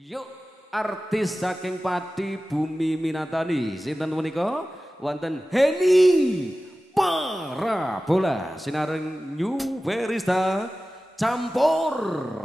Yuk artis saking Pati Bumi Minatani sinten menika wonten Heni Parabola sinareng New Barista Campur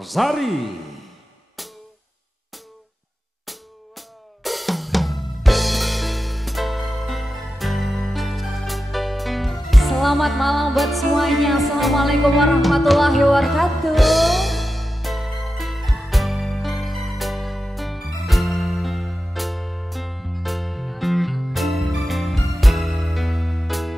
Sari. Selamat malam buat semuanya. Assalamualaikum warahmatullahi wabarakatuh.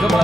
Toma